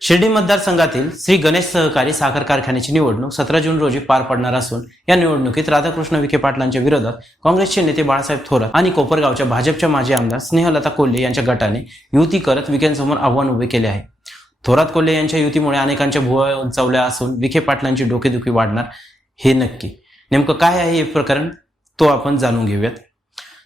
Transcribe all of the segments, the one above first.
शिर्डी मतदारसंघातील श्री गणेश सहकारी साखर कारखान्याची निवडणूक सतरा जून रोजी पार पडणार असून या निवडणुकीत राधाकृष्ण विखे पाटलांच्या विरोधात काँग्रेसचे नेते बाळासाहेब थोरात आणि कोपरगावच्या भाजपच्या माजी आमदार स्नेहलता कोल्हे यांच्या गटाने युती करत विखेंसमोर आव्हान उभे केले आहे. थोरात कोल्हे यांच्या युतीमुळे अनेकांच्या भुवा उंचावल्या असून विखे पाटलांची डोकेदुखी वाढणार हे नक्की. नेमकं काय आहे हे प्रकरण? तो आपण जाणून घेऊयात.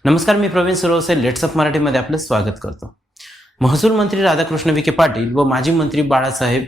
नमस्कार मी प्रवीण सुरवसे लेट्सअप मराठीमध्ये आपलं स्वागत करतो. महसूल मंत्री राधाकृष्ण विखे पाटील व माजी मंत्री बाळासाहेब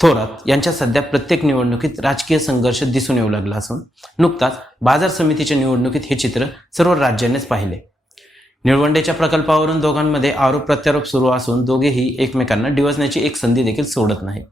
थोरात यांच्या सध्या प्रत्येक निवडणुकीत राजकीय संघर्ष दिसून येऊ लागला असून नुकताच बाजार समितीच्या निवडणुकीत हे चित्र सर्व राज्यांनीच पाहिले. निळवंडेच्या प्रकल्पावरून दोघांमध्ये आरोप प्रत्यारोप सुरू असून दोघेही एकमेकांना डिवचण्याची एक संधी देखील सोडत नाही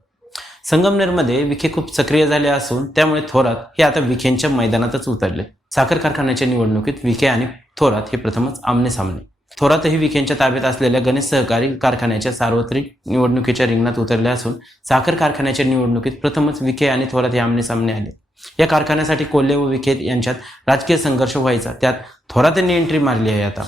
संगमनेरमध्ये विखे खूप सक्रिय झाले असून त्यामुळे थोरात हे आता विखेंच्या मैदानातच उतरले. साखर कारखान्याच्या निवडणुकीत विखे आणि थोरात हे प्रथमच आमने सामने थोरातही विखेंच्या ताब्यात असलेल्या गणेश सहकारी कारखान्याच्या सार्वत्रिक निवडणुकीच्या रिंगणात उतरले असून साखर कारखान्याच्या निवडणुकीत प्रथमच विखे आणि थोरात हे आमने सामने आले. या कारखान्यासाठी कोल्हे व विखे यांच्यात राजकीय संघर्ष व्हायचा. त्यात थोरातांनी एंट्री मारली आहे आता.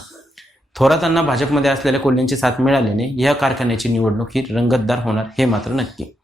थोरातांना भाजपमध्ये असलेल्या कोल्हेंची साथ मिळाल्याने या कारखान्याची निवडणूक ही रंगतदार होणार हे मात्र नक्की.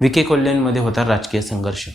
विखे कोल्हेंमध्ये होता राजकीय संघर्ष.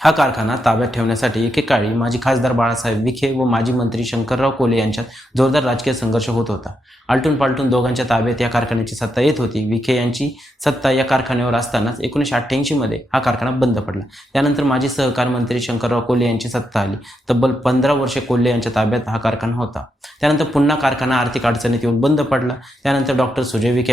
हा कारखाना ताब्यात ठेवण्यासाठी एकेकाळी माजी खासदार बाळासाहेब विखे व माजी मंत्री शंकरराव कोले यांच्यात जोरदार राजकीय संघर्ष होत होता. आलटून पालटून दोघांच्या ताब्यात या कारखान्याची सत्ता येत होती. विखे यांची सत्ता या कारखान्यावर असतानाच एकोणीसशे अठ्ठ्याऐंशीमध्ये हा कारखाना बंद पडला. त्यानंतर माजी सहकार मंत्री शंकरराव कोल्हे यांची सत्ता आली. तब्बल पंधरा वर्षे कोल्हे यांच्या ताब्यात हा कारखाना होता. त्यानंतर पुन्हा कारखाना आर्थिक अडचणीत येऊन बंद पडला. त्यानंतर डॉक्टर सुजय विखे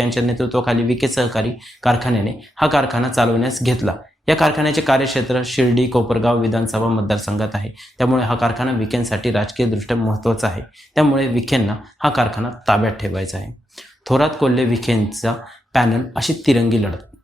यांच्या नेतृत्वाखाली विखे सहकारी कारखान्याने हा कारखाना चालवण्यास घेतला. या कारखान्याचे कार्यक्षेत्र शिर्डी कोपरगाव विधानसभा मतदारसंघात आहे. त्यामुळे हा कारखाना विखेंसाठी राजकीयदृष्ट्या महत्त्वाचा आहे. त्यामुळे विखेंना हा कारखाना ताब्यात ठेवायचा आहे. थोरात कोल्हे विखेंचा पॅनल अशी तिरंगी लढत.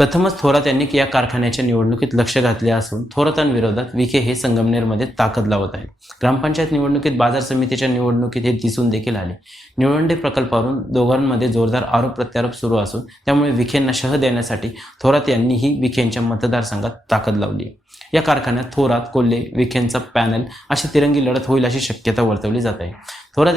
प्रथमच थोरात यांनी या कारखान्याच्या निवडणुकीत लक्ष घातले असून थोरातांविरोधात विखे हे संगमनेरमध्ये ताकद लावत आहेत. ग्रामपंचायत निवडणुकीत बाजार समितीच्या निवडणुकीत हे दिसून देखील आले. निवडणुकी प्रकल्पावरून दोघांमध्ये जोरदार आरोप प्रत्यारोप सुरू असून त्यामुळे विखेंना शह देण्यासाठी थोरात यांनीही विखेंच्या मतदारसंघात ताकद लावली या कारखान्यात थोरात कोल्हे विखेंचा पॅनल अशी तिरंगी लढत होईल अशी शक्यता वर्तवली जात आहे. थोरात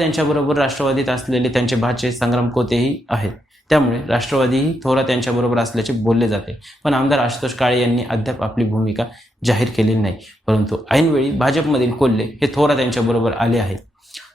यांच्याबरोबर राष्ट्रवादीत असलेले त्यांचे भाचे संग्राम कोतेही आहेत. त्यामुळे राष्ट्रवादीही थोरात यांच्याबरोबर असल्याचे बोलले जाते. पण आमदार आशुतोष काळे यांनी अद्याप आपली भूमिका जाहीर केलेली नाही. परंतु ऐनवेळी भाजपमधील कोल्हे हे थोरात यांच्याबरोबर आले आहेत.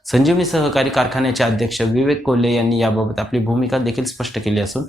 संजीवनी सहकारी कारखान्याचे अध्यक्ष विवेक कोल्हे यांनी याबाबत आपली भूमिका देखील स्पष्ट केली असून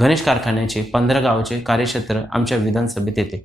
गणेश कारखान्याचे पंधरा गावचे कार्यक्षेत्र आमच्या विधानसभेत येते.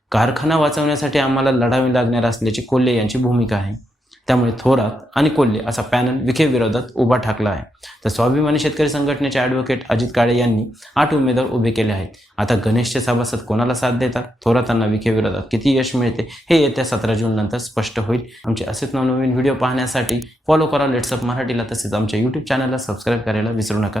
कारखाना वाचवण्यासाठी आम्हाला लढावी लागणार असल्याची कोल्हे यांची भूमिका आहे. त्यामुळे थोरात आणि कोल्हे असा पॅनल विखे विरोधात उभा ठाकला आहे. तर स्वाभिमानी शेतकरी संघटनेचे ॲडव्होकेट अजित काळे यांनी आठ उमेदवार उभे केले आहेत. आता गणेशचे सभासद कोणाला साथ देतात? थोरातांना विखे विरोधात किती यश मिळते? हे येत्या सतरा जून नंतर स्पष्ट होईल. आमचे असेच नवनवीन व्हिडिओ पाहण्यासाठी फॉलो करा. लेट्सअप मराठीला तसेच आमच्या यूट्यूब चॅनलला सबस्क्राईब करायला विसरू नका.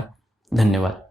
धन्यवाद.